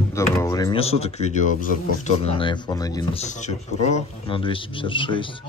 Доброго времени суток. Видеообзор повторный на iPhone 11 Pro на 256.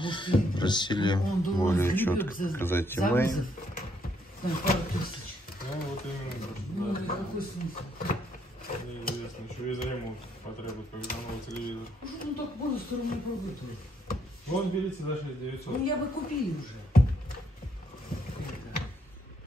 Просили более четко показать email. Ну, так понял, 100 рублей пробует. Ну, берите за 6900. Ну, я бы купили уже.